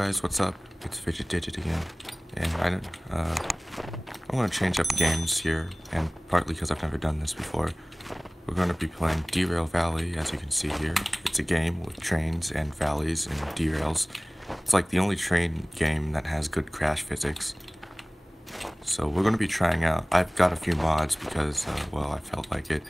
guys, what's up? It's Fidgetdidget again, and I don't, uh, I want to change up games here, and partly because I've never done this before. We're to be playing Derail Valley, as you can see here. It's a game with trains and valleys and derails. It's like the only train game that has good crash physics. So we're to be trying out, I've got a few mods because, uh, well, I felt like it,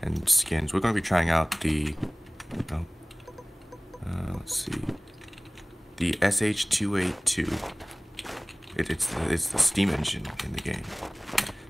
and skins. We're to be trying out the, oh, uh, let's see, the SH282. It, it's, the, it's the steam engine in the game.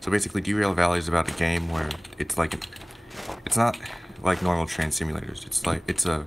So basically, Derail Valley is about a game where it's like, it's not like normal train simulators. It's like, it's a,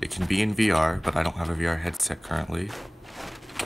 it can be in VR, but I don't have a VR headset currently.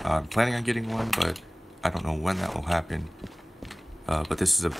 Uh, I'm planning on getting one, but I don't know when that will happen. Uh, but this is a,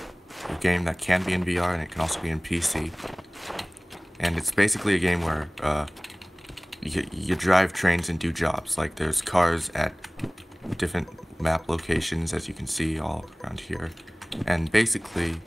a, game that can be in VR and it can also be in PC. And it's basically a game where uh, you, you drive trains and do jobs. Like there's cars at different map locations, as you can see all around here. And basically,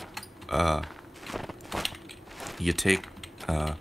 uh, you take uh,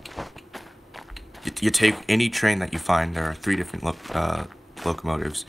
you, you, take any train that you find. There are three different lo uh, locomotives.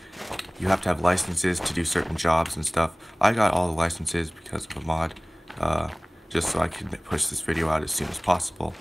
You have to have licenses to do certain jobs and stuff. I got all the licenses because of a mod, uh, just so I can push this video out as soon as possible.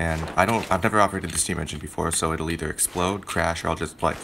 And I don't, I've never operated the steam engine before, so it'll either explode, crash, or I'll just like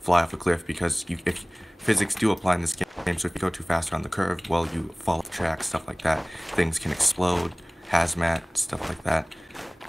fly off a cliff because you, if physics do apply in this game, so if you go too fast around the curve, well, you fall off track, stuff like that. Things can explode, hazmat, stuff like that.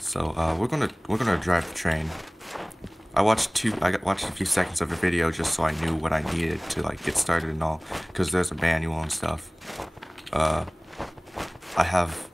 So uh, we're gonna we're gonna drive the train. I watched two. I watched a few seconds of a video just so I knew what I needed to like get started and all, because there's a manual and stuff. Uh, I have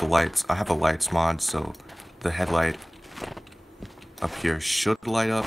the lights. I have a lights mod, so the headlight up here should light up.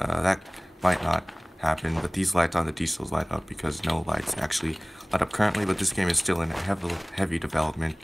Uh, that might not happen, but these lights on the diesels light up because no lights actually light up currently, but this game is still in heavy, heavy development.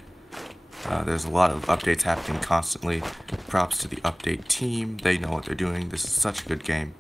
Uh, there's a lot of updates happening constantly. Props to the update team. They know what they're doing. This is such a good game.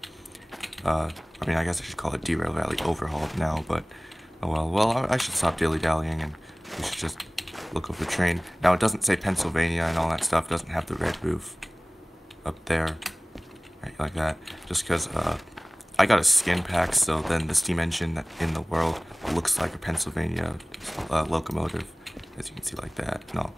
Uh, I mean, I guess I should call it Derail Valley Overhauled now, but oh well. Well, I should stop dilly-dallying and we should just look of the train. Now, it doesn't say Pennsylvania and all that stuff. It doesn't have the red roof up there, right, like that. Just because uh, I got a skin pack, so then the steam engine in the world looks like a Pennsylvania uh, locomotive, as you can see like that. No.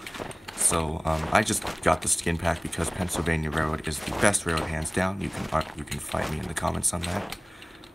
So um, I just got the skin pack because Pennsylvania Railroad is the best railroad, hands down. You can uh, you can fight me in the comments on that.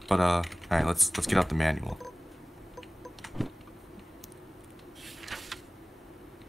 But uh, all right, let's let's get out the manual.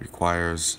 Requires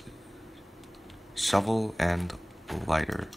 shovel and lighter.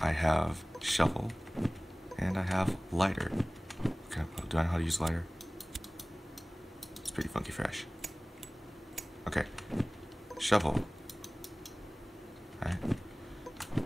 I have shovel and I have lighter. Okay, do I know how to use lighter? It's pretty funky fresh. Okay, shovel. Alright.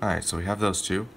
Alright, so we have those two.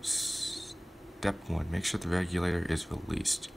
Step one, make sure the regulator is released.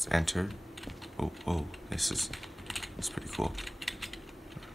Let's enter. Oh, oh, this is, this is pretty cool.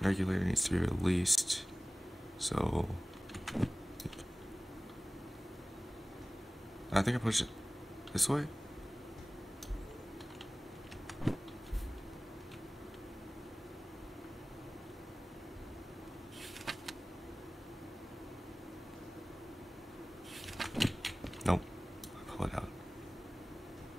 Regulator needs to be released. So, I think I push it this way.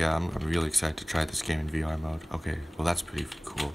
Yeah, I'm, I'm really excited to try this game in VR mode. Okay, well that's pretty cool.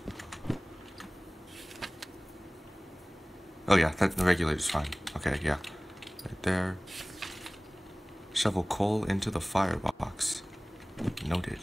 Oh yeah, that, the regulator's fine. Okay, yeah. Right there. Shovel coal into the firebox. Noted.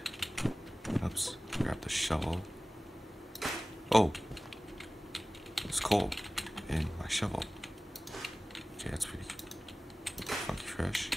Oops, grab the shovel. Oh! It's coal in my shovel. Okay, that's pretty funky fresh.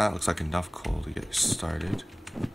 That looks like enough coal to get started.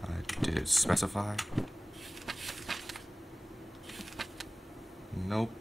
Uh, did it specify? Nope.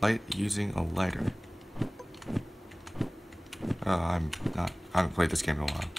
Light using a lighter. Uh, I'm not, I haven't played this game in a while.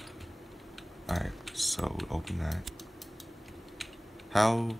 Alright, so open that. How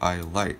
I light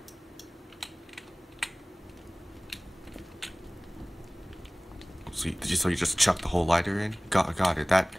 So you, so you just chuck the whole lighter in? Got, got it. That.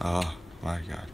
Oh, my god.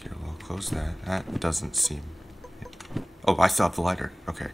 Okay, well, close that. That doesn't seem... Oh, I still have the lighter. Okay.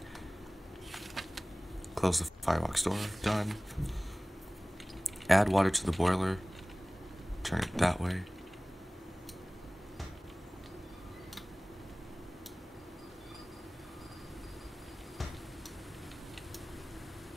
Close the firebox door. Done. Add water to the boiler. Turn it that way.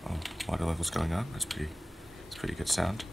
Oh, water level's going up. That's pretty, that's pretty good sound.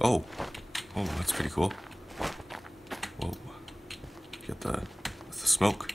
Oh, oh, that's pretty cool. Whoa, get the, the smoke,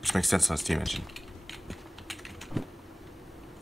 which makes sense on a steam engine.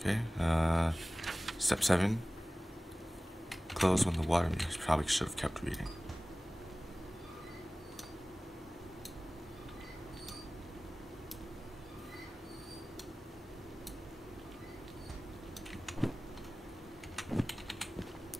Okay, uh, step seven. Close when the water probably should have kept reading.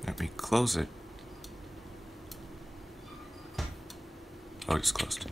Let me close it. Oh, it's closed.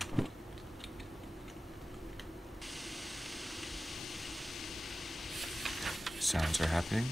Sounds are happening.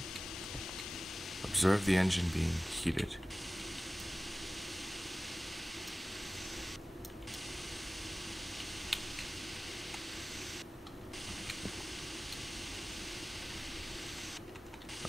Observe the engine being heated.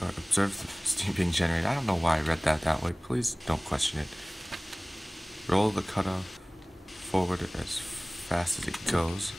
Uh, observe being generated. I don't know why I read that that way. Please don't question it. Roll the cutoff forward as fast as it goes.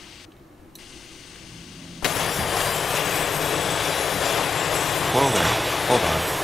Whoa there. Hold on.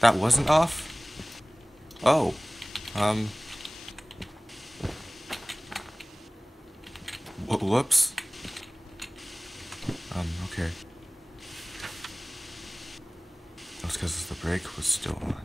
That wasn't off? Oh. Um. Whoops. Um, okay. That's because the brake was still on.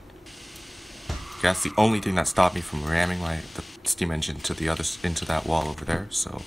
That's the only thing that stopped me from ramming my the steam engine to the other into that wall over there. So.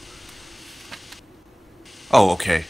Oh, okay.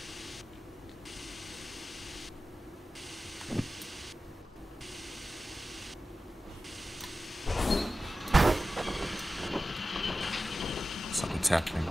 Something's happening.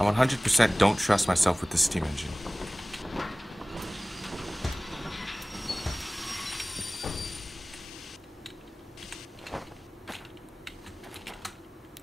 I 100% don't trust myself with the steam engine.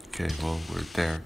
Okay, well, we're there.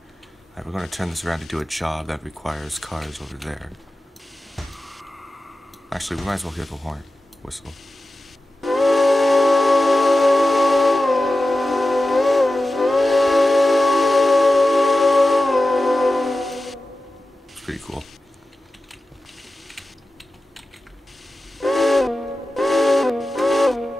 We're going to turn this around to do a job that requires cars over there. Actually, we might as well hear the horn whistle.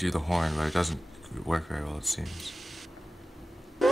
Do the horn, but it doesn't work very well, it seems. Wait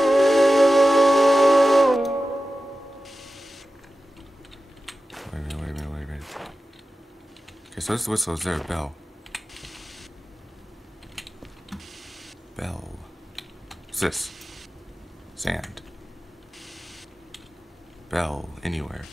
a minute, wait a minute, wait a minute. Okay, so this whistle is there a bell? Bell. What's this? Sand. Bell anywhere.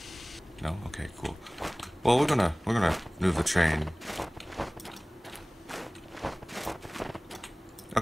No? Okay, cool. Well, we're gonna we're gonna move the train.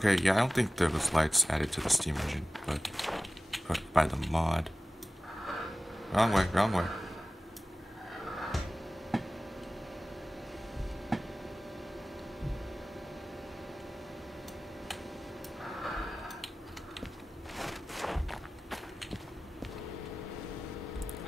Okay, yeah, I don't think there was lights added to the steam engine, but, but by the mod. Wrong way, wrong way.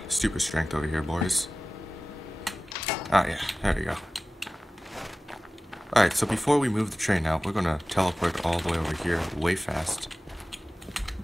Stupid strength over here, boys. Ah, yeah, there we go. Alright, so before we move the train out, we're gonna teleport all the way over here way fast.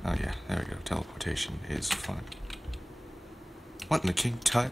Oh yeah, there we go. Teleportation is fun. What in the king tut?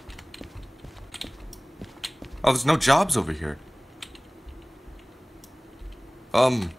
Oh, there's no jobs over here. Um,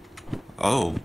oh.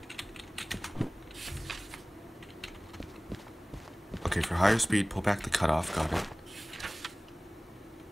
Okay, for higher speed, pull back the cutoff, got it.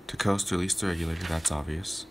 To coast, release the regulator, that's obvious.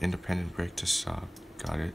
Independent brake to stop, got it.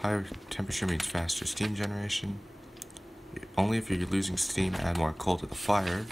Higher temperature means faster steam generation. Only if you're losing steam, add more coal to the fire.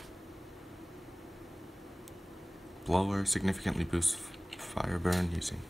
Blower significantly boosts fire burn using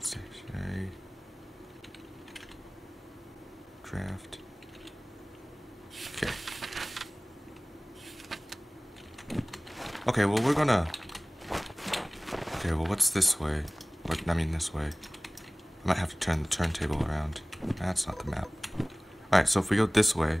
stationary. craft. Okay. Okay, well we're gonna... Okay, well what's this way? What, I mean this way. I might have to turn the turntable around. That's not the map. Alright, so if we go this way,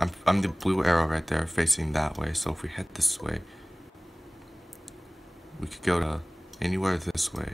I'm, I'm the blue arrow right there facing that way, so if we head this way, we could go to anywhere this way.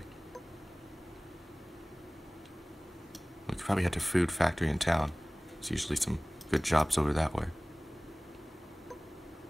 We could probably head to food factory in town. There's usually some good jobs over that way.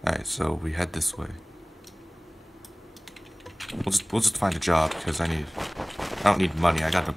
Alright, so we head this way. We'll just we'll just find a job because I need I don't need money. I got a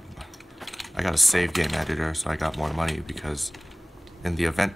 I got a save game editor, so I got more money because in the event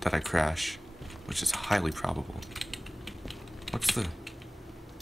that I crash, which is highly probable. What's the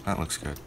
that looks good.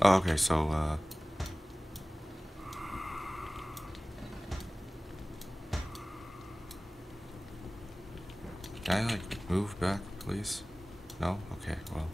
Oh, okay, so uh Can I like move back, please? No? Okay, well.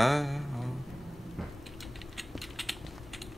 No, no.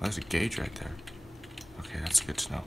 there's a gauge right there. Okay, that's good to know.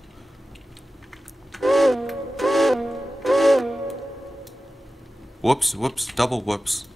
Whoops, whoops, double whoops.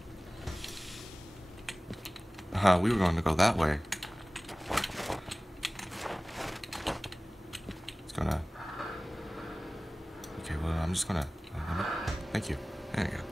Uh huh, we were going to go that way. It's gonna... Okay, well, I'm just gonna... Uh, thank you. There you go.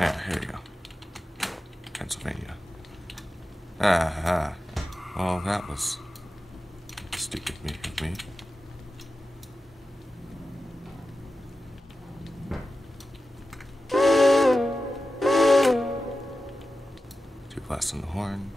Yeah, here we go. Pennsylvania. Ah, ah. Well, that was stupid me of me. Two blasts on the horn.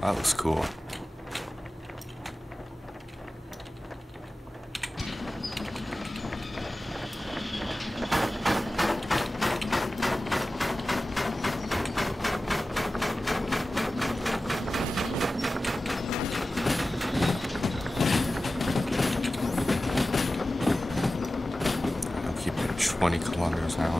That looks cool.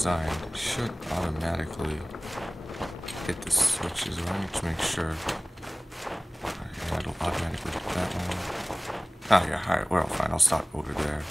Should automatically hit the switches. Need to make sure. Yeah, it'll automatically hit that one. Oh yeah, alright, we're all fine. I'll stop over there.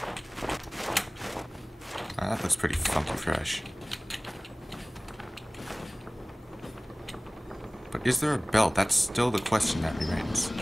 Ah, that looks pretty funky fresh. But is there a belt? That's still the question that remains.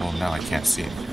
Well, now I can't see anything.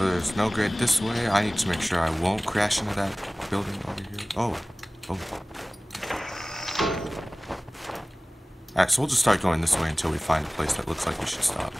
So there's no grid this way. I need to make sure I won't crash into that building over here. Oh. Oh. Alright, so we'll just start going this way until we find a place that looks like we should stop.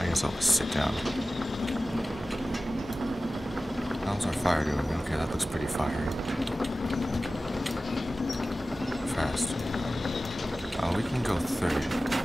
I guess I'll sit down. How's our fire doing? Okay, that looks pretty fiery. Fast. Oh, we can go 30.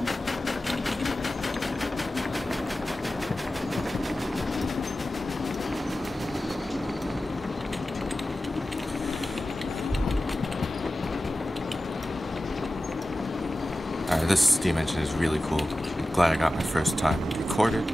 Alright, this steam engine is really cool. Glad I got my first time recorded.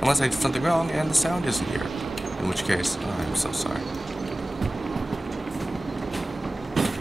Unless I did something wrong and the sound isn't here. In which case, oh, I'm so sorry.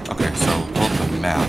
Okay, so pull the map.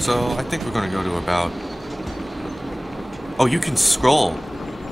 So I think we're gonna go to about. Oh, you can scroll.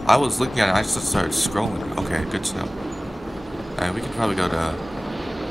I was looking at it. I just started scrolling. Okay, good to know. We could probably go to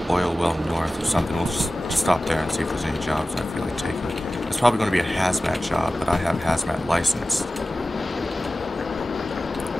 Oil Well North or something. We'll just stop there and see if there's any jobs I feel like taking. It's probably going to be a hazmat job, but I have hazmat license.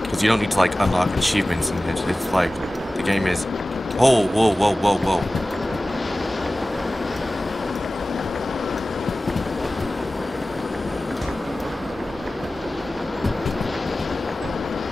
Because you don't need to like unlock achievements and it's, it's like the game is. Oh, whoa, whoa, whoa, whoa.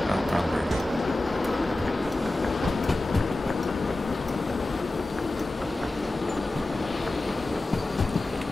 Oh, wrong way.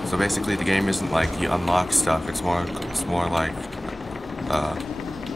So basically, the game isn't like you unlock stuff. It's more, it's more like, uh,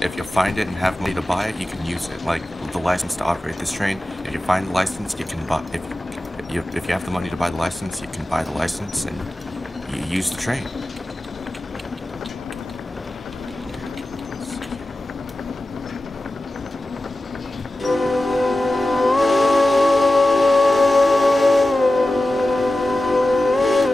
if you find it and have money to buy it, you can use it. Like the license to operate this train. If you find the license, you can buy. If you if you have the money to buy the license, you can buy the license and you use the train.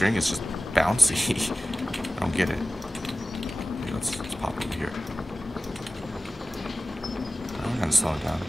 String is just bouncy. I don't get it. Okay, let's, let's pop over here. I'm kind of slowing down.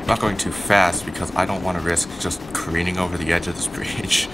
I'm not going too fast because I don't want to risk just careening over the edge of this bridge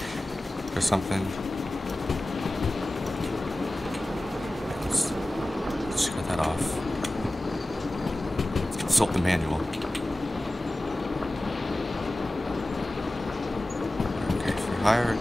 or something. Let's, let's shut that off. Let's consult the manual. Okay, for higher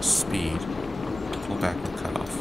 speed, pull back the cutoff.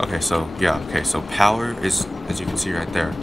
Okay, so yeah, okay, so power is as you can see right there.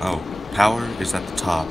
Oh, power is at the top,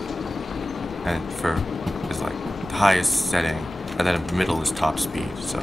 and for is like the highest setting, and then middle is top speed. So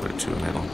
put it to the middle.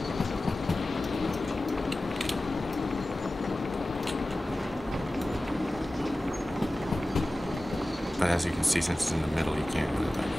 But as you can see, since it's in the middle, you can't really like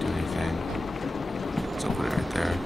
do anything. So put it right there.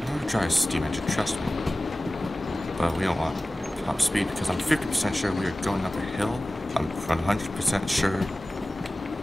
I'm gonna try a steam engine, trust me. But we don't want top speed because I'm 50% sure we are going up a hill. I'm 100% sure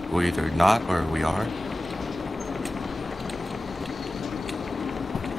we're either not or we are.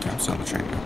I'm still on the train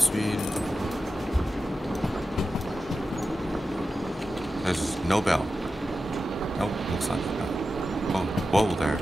Speed. There's no bell. Nope, looks like no. Oh, whoa there.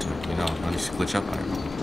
To, uh, you know, I need to glitch up on everyone.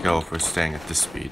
Go if we're staying at this speed.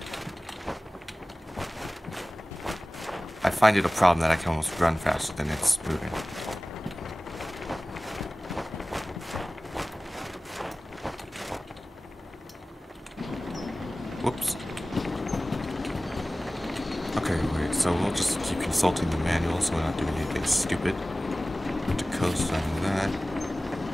I find it a problem that I can almost run faster than it's moving.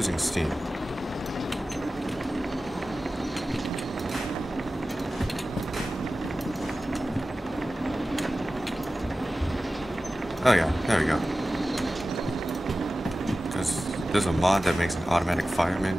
losing steam. Oh yeah, there we go. There's, there's a mod that makes an automatic fireman.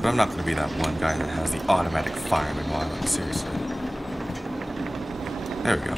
But I'm not gonna be that one guy that has the automatic fireman mod, like seriously. There we go.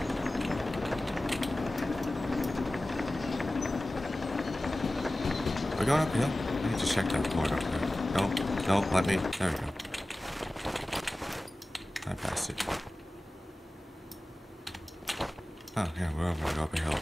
We're going uphill. Need to check that board up there. Nope, nope, let me. There we go. I passed it. Oh, yeah, we're gonna go up a hill.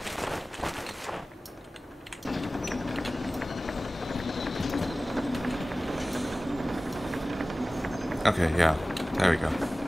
Okay, yeah. There we go.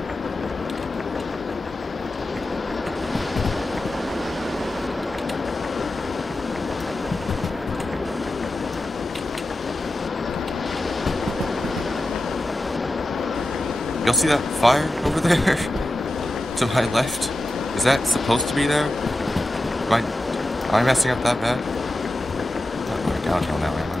See that fire over there? to my left? Is that supposed to be there? Am I, am I messing up that bad? I'm going downhill now, am I?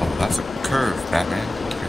Oh, that's a curve, Batman. Okay.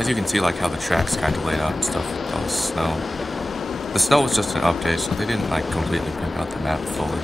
As you can see, like how the track's kind of laid out and stuff with all the snow. The snow was just an update, so they didn't like completely pimp out the map fully.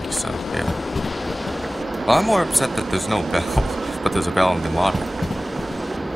Like so, yeah. Well, I'm more upset that there's no bell, but there's a bell in the model.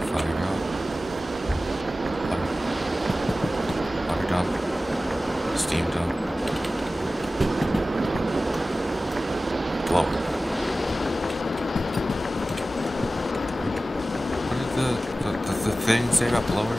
Fire out. Water, water dump. Steam dump. Blower. What did the, the, the, the thing say about blower?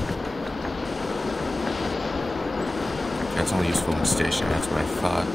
It's only useful in station, that's what I thought.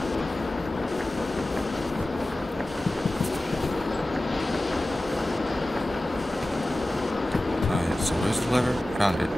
So where's the lever? Found it.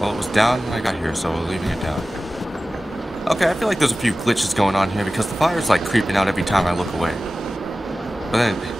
Well, it was down when I got here, so we're leaving it down. Okay, I feel like there's a few glitches going on here because the fire's like creeping out every time I look away. But then,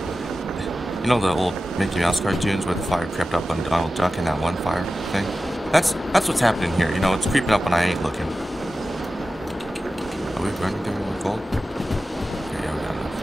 you know the old Mickey Mouse cartoons where the fire crept up on Donald Duck in that one fire thing? That's that's what's happening here. You know, it's creeping up when I ain't looking. Are we running through the gold? Okay, yeah, we got enough.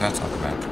That's not the map.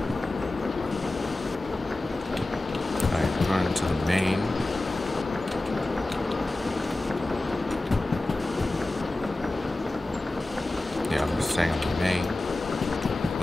Alright, we're going into the main. Yeah, I'm just staying on the main.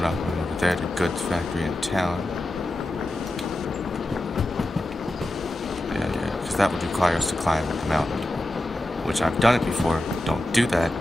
Not going over there to goods factory in town. Yeah, yeah, because that would require us to climb the mountain. Which I've done it before. Don't do that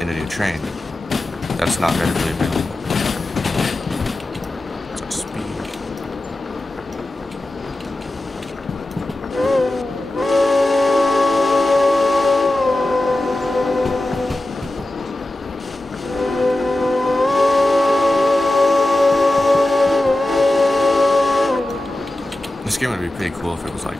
in a new train. That's not readily available.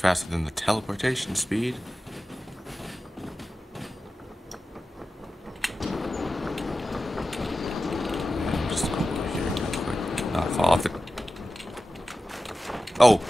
Faster than the teleportation speed. Just over here real quick. Not fall off the. Oh!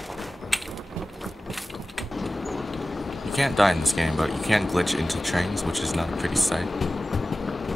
You can't die in this game, but you can glitch into trains, which is not a pretty sight.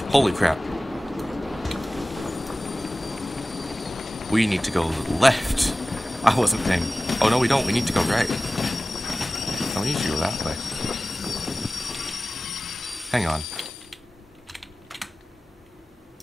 Holy crap. We need to go left. I wasn't paying. Oh, no, we don't. We need to go right. We need to go that way. Hang on.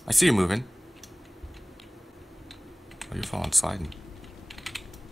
I see you moving. Oh, you're falling sliding.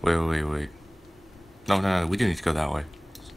Wait, wait, wait, wait. No, no, no. We do need to go that way.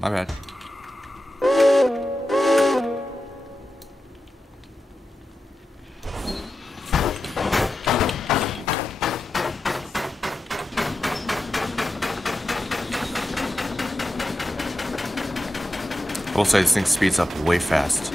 My bad. Say this thing speeds up way fast.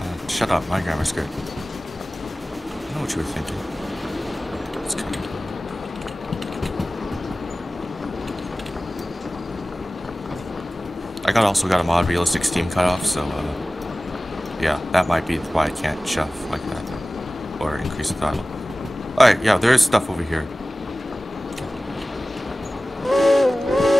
Uh, shut up, my grammar's good. I know what you were thinking. It's coming. I got also got a mod realistic steam cutoff, so uh, yeah, that might be why I can't shove like that or increase the throttle. Alright, yeah, there is stuff over here.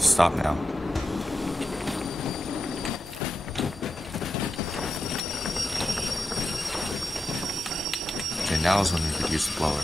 Stop now. Okay, now is when we could use the blower.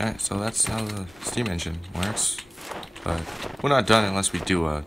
Alright, so that's how the steam engine works. But we're not done unless we do a,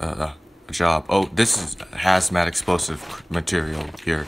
a, a job. Oh, this is hazmat explosive material here.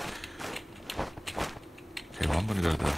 Okay, well I'm gonna go to the,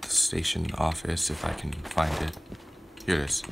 the station office if I can find it. Here it is.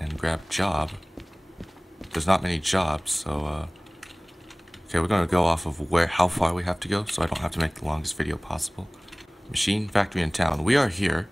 And grab job. There's not many jobs, so uh Okay, we're gonna go off of where how far we have to go, so I don't have to make the longest video possible. Machine factory in town. We are here.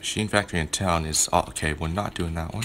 Machine factory in town is oh, okay. We're not doing that one.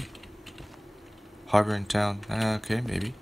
Harbor in town. Uh, okay, maybe.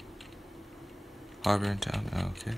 Harbor in town. uh, okay.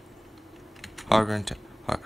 Harbor in town. Har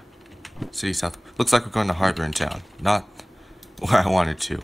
City South. Looks like we're going to Harbor in town. Not where I wanted to.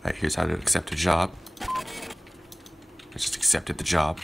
Alright, here's how to accept a job. I just accepted the job.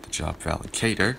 The job validator.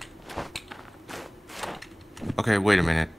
Okay, wait a minute.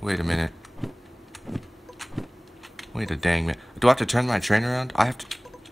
Wait a minute. Wait a dang minute. Do I have to turn my train around? I have to...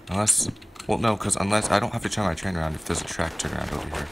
Unless... Well, no, because unless... I don't have to turn my train around if there's a track turn around over here.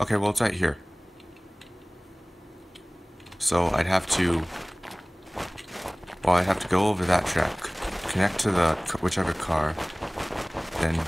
Okay, well, it's right here. So, I'd have to... Well, I'd have to go over that track. Connect to the... whichever car. Then...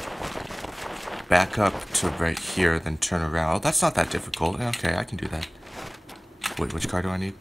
Back up to right here, then turn around. Oh, that's not that difficult. Okay, I can do that. Wait, which car do I need?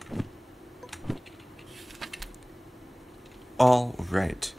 All right.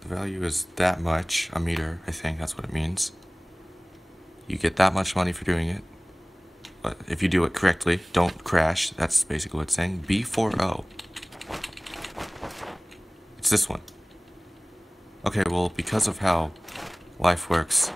The value is that much, a meter, I think that's what it means. You get that much money for doing it. But if you do it correctly, don't crash. That's basically what it's saying. B40. It's this one. Okay, well, because of how life works,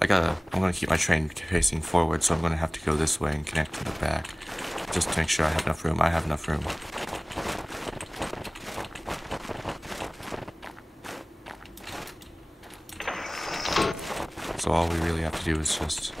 I gotta, I'm gonna keep my train facing forward, so I'm gonna have to go this way and connect to the back just to make sure I have enough room. I have enough room. So all we really have to do is just...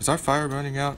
Is our fire burning out?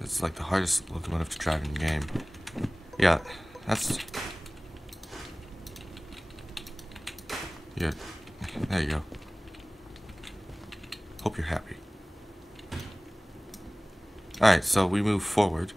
It's like the hardest locomotive to drive in the game. Yeah, that's... Yeah, there you go. Hope you're happy. Alright, so we move forward.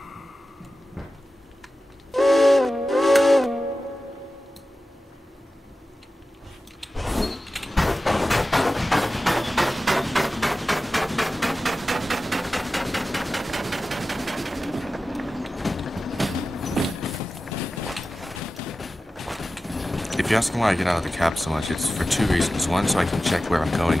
You're why I get out of the cab so much, it's for two reasons. One, so I can check where I'm going,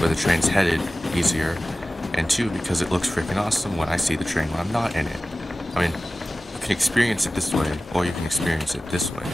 where the train's headed easier. And two, because it looks freaking awesome when I see the train when I'm not in it. I mean, you can experience it this way, or you can experience it this way.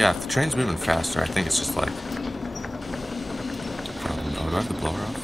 Yeah, if the train's moving faster, I think it's just like... Oh do I have the blower off?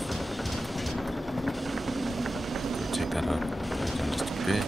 Take that up. Down just a bit.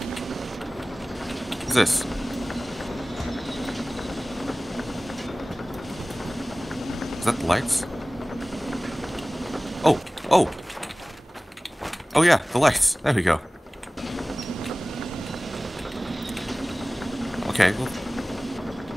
What's this? Is that the lights? Oh! Oh! Oh yeah, the lights. There we go. Okay, well...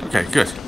Okay, good.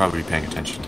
Probably paying attention.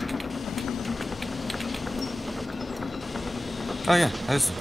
Oh yeah, that's...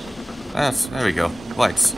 That's... There we go. Lights.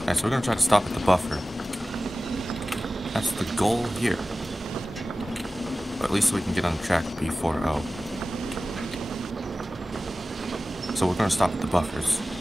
Alright, so we're gonna try to stop at the buffer. That's the goal here. At least we can get on track B40. So we're gonna stop at the buffers.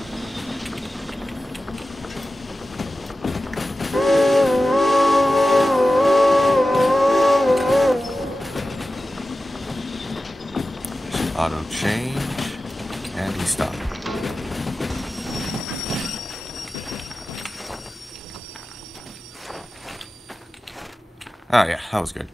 Oh yeah, that was good.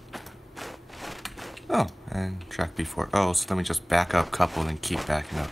Oh, and track B4. Oh, so then we just back up, couple, and keep backing up.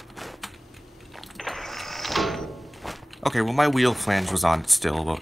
Okay, well my wheel flange was on still, but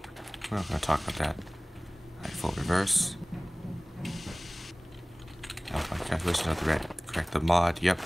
we're not going to talk about that. Full reverse. Oh, my calculation of the right, correct. The mod, yep.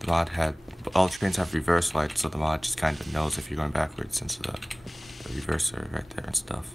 The mod had, all trains have reverse lights, so the mod just kind of knows if you're going backwards since the, the reverser right there and stuff.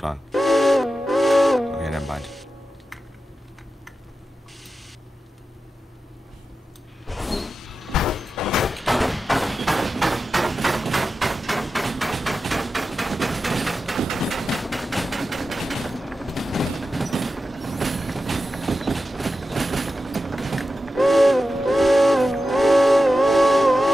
Hold on.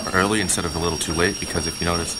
Stop early instead of a little too late because if you notice,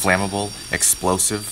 flammable, explosive,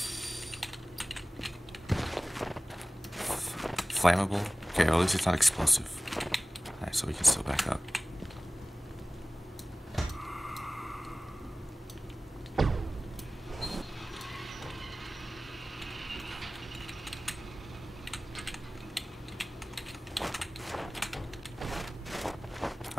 flammable. Okay, well, at least it's not explosive. Alright, so we can still back up.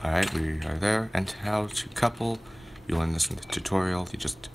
Alright, we are there. And how to couple. You learn this in the tutorial. You just...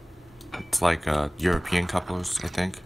It's like uh, European couplers, I think.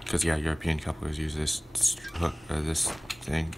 Because, yeah, European couplers use this hook, uh, this thing.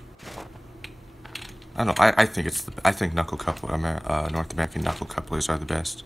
I don't know. I, I think it's the, I think knuckle coupler, uh, North American knuckle couplers are the best.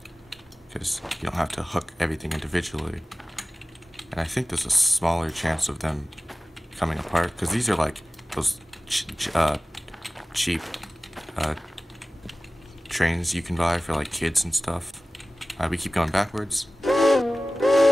Because you don't have to hook everything individually. And I think there's a smaller chance of them coming apart. Because these are like those ch ch uh, cheap uh, trains you can buy for like kids and stuff. Uh, we keep going backwards. Alright.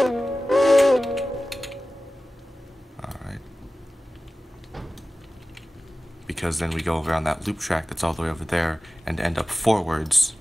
Because then we go around that loop track that's all the way over there and end up forwards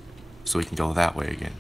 so we can go that way again.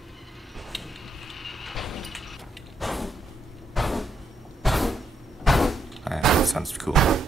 That sounds cool.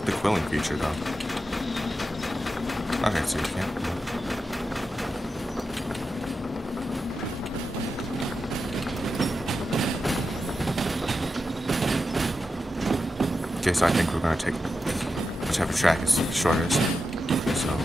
I the quilling feature though. Okay, so you can't. Okay, so I think we're gonna take whichever track is shortest. So.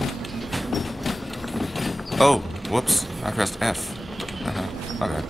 Oh, whoops! I pressed F. Uh huh. My bad.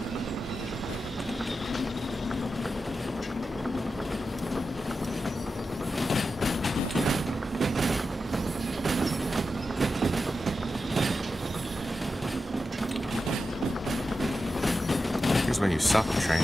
Here's when you stop the train.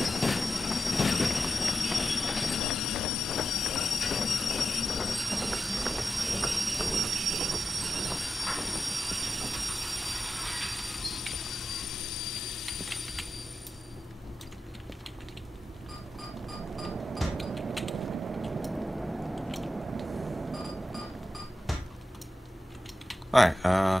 Alright, uh...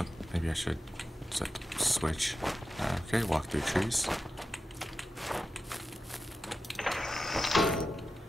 oh, maybe I should set the switch. Uh, okay, walk through trees.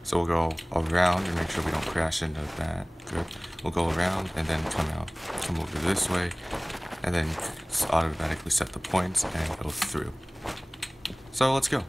So we'll go around and make sure we don't crash into that. Good. We'll go around and then come out. Come over this way. And then automatically set the points and go through. So let's go.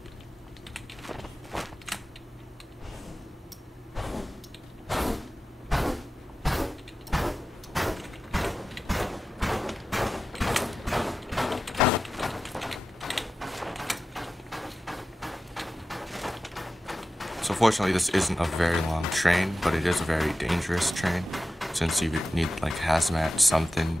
So fortunately this isn't a very long train, but it is a very dangerous train since you need like hazmat something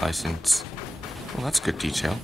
license. Well, that's good detail.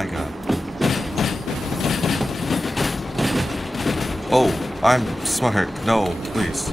Oh my god. Oh, I'm smart. No, please.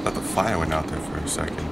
Thought the fire went out there for a second.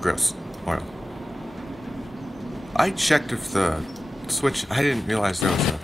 Gross. Oil. I checked if the switch. I didn't realize there was a.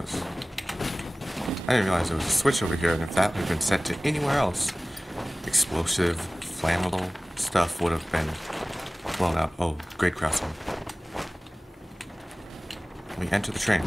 was- I didn't realize there was a switch over here, and if that had been set to anywhere else, explosive, flammable stuff would have been blown out. Oh, great crossing. We enter the train.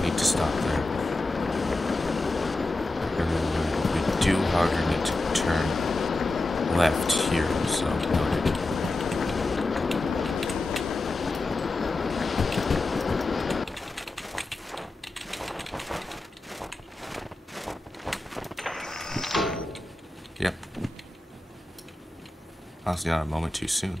Honestly, not a moment too soon.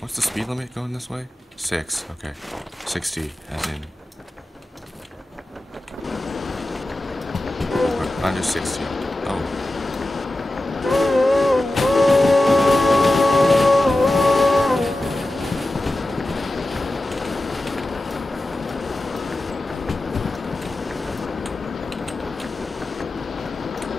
What's the speed limit going this way? Six. Okay. 60, as in. Under 60. Oh.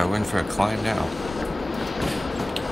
Alright, we're in for a climb now.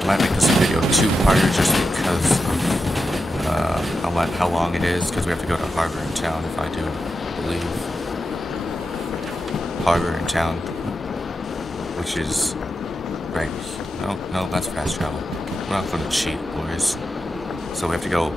I might make this video two-parter just because of uh, how, how long it is, because we have to go to Harbor and Town, if I do believe. Harbor and Town, which is right. No, no, that's fast travel. We're not going to cheat, boys. So we have to go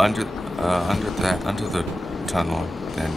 under, uh, under that, under the tunnel, then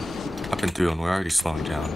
up and through, and we're already slowing down.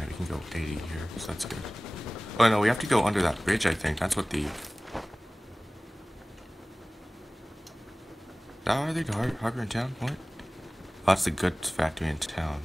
Yeah, we can go 80 here, so that's good. Oh no, we have to go under that bridge, I think. That's what the... Oh, are they the har harbor in town? What? Oh, that's the goods factory in town.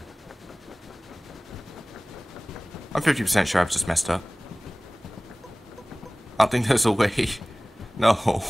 I'm 50% sure I've just messed up. I don't think there's a way. No.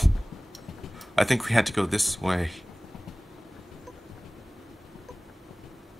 I think we had to go this way.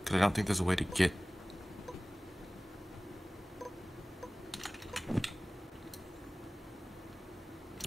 Because I don't think there's a way to get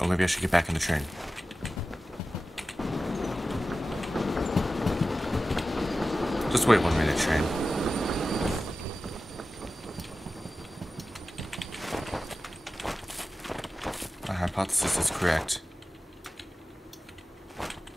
Oh, maybe I should get back in the train. Just wait one minute, train. My hypothesis is correct.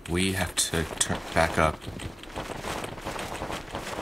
We have to turn back up.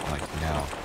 Like now.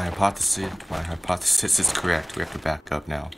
My hypothesis, my hypothesis is correct. We have to back up now.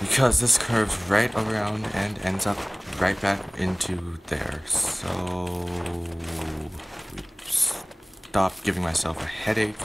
Because this curves right around and ends up right back into there. So... Stop giving myself a headache.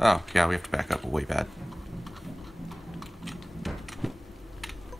Oh, yeah, we have to back up way bad.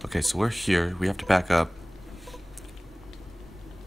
Okay, so we're here. We have to back up.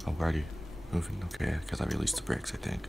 Oh, already moving. Okay, because I released the bricks, I think.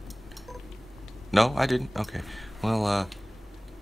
No, I didn't. Okay. Well, uh,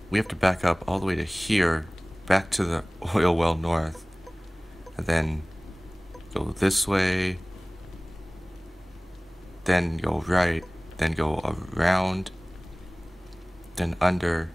we have to back up all the way to here, back to the oil well north, and then go this way, then go right, then go around, then under,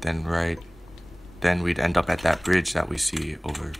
then right, then we'd end up at that bridge that we see over.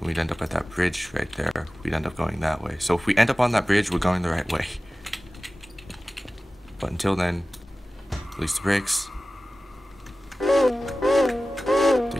We'd end up at that bridge right there. We'd end up going that way. So if we end up on that bridge, we're going the right way. But until then, release the brakes. Do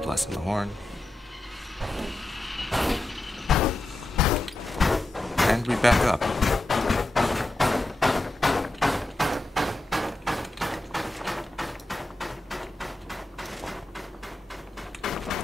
less in the horn. And we back up.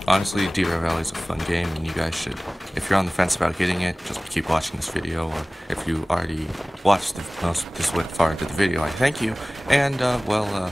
Honestly, Derail Valley is a fun game, and you guys should, if you're on the fence about getting it, just keep watching this video, or if you already watched the, most, this went far into the video, I thank you, and, uh, well, uh,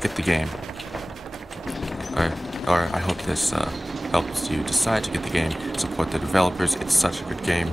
get the game. Or, or I hope this, uh, helps you decide to get the game, support the developers, it's such a good game.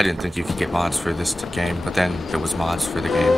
I didn't think you could get mods for this game, but then there was mods for the game.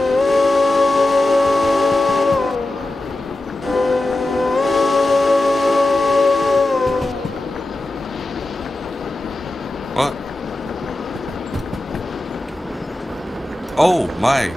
What? Oh my!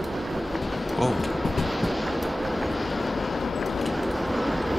Whoa.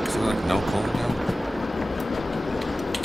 Is it like no cold now?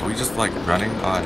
Are we just like running on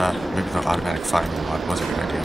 Uh, maybe the automatic firing mod was a good idea.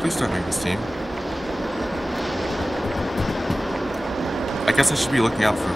Please don't make this team. I guess I should be looking out for...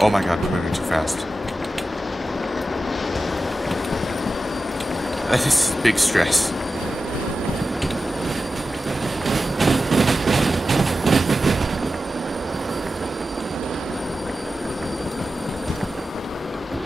Oh my god, we're moving too fast. This is big stress.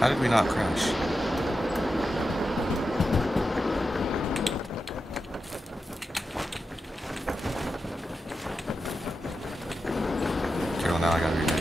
How did we not crash? Okay, well now I gotta be ready.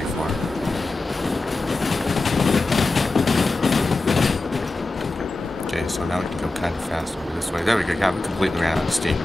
now we can go kind of fast over this way. There we go. Yeah, we completely ran out of steam.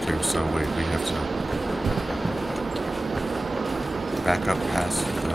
Okay, so wait, we have to back up past the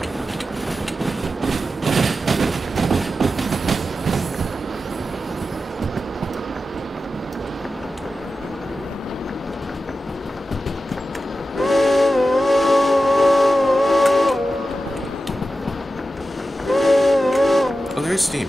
Oh, there is steam.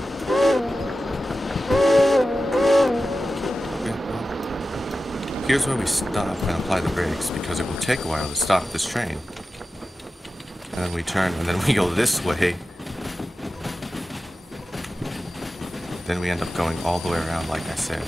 Okay, well, Here's where we stop and apply the brakes because it will take a while to stop this train. And then we turn and then we go this way. Then we end up going all the way around like I said.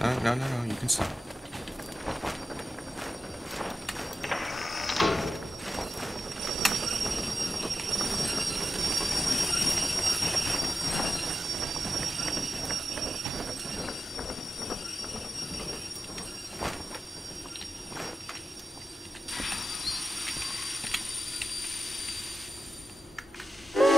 No, no, no, no, you can stop.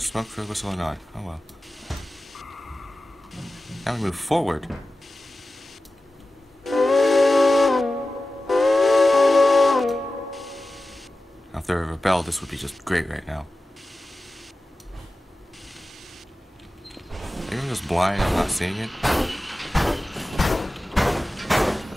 Smoke for whistle or not. Oh well. Now we move forward. Now if there were a bell, this would be just great right now. Maybe I'm just blind, I'm not seeing it.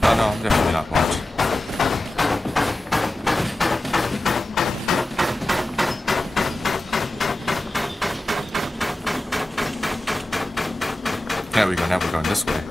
Oh no, I'm definitely not watching. There we go, now we're going this way.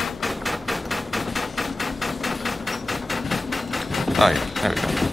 Oh yeah, there we go.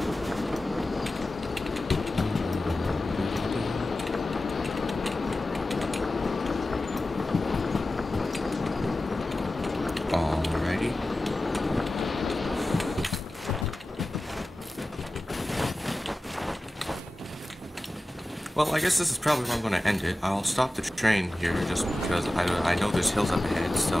Well, I guess this is probably where I'm going to end it. I'll stop the train here just because I, I know there's hills up ahead, so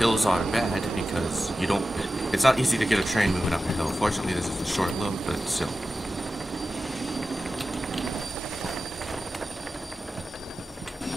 hills are bad because you don't. It's not easy to get a train moving up a hill. Fortunately, this is a short loop, but still.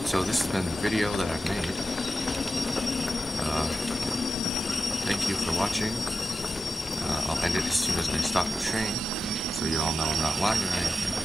So this has been the video that I've made. Uh, thank you for watching. Uh, I'll end it as soon as I stop the train, so you all know I'm not lying or anything.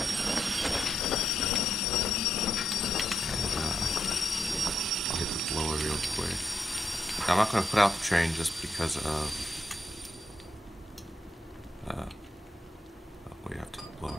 And uh, I'll hit the blower real quick. Now, I'm not going to put out the train just because of. Uh, we have to blower.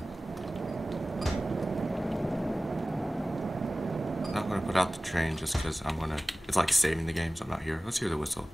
I'm not going to put out the train just because I'm going to. It's like saving the game, so I'm not here. Let's hear the whistle.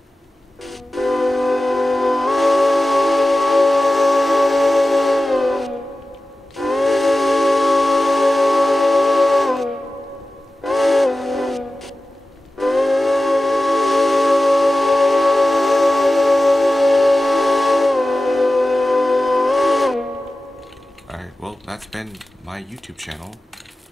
YouTube channel.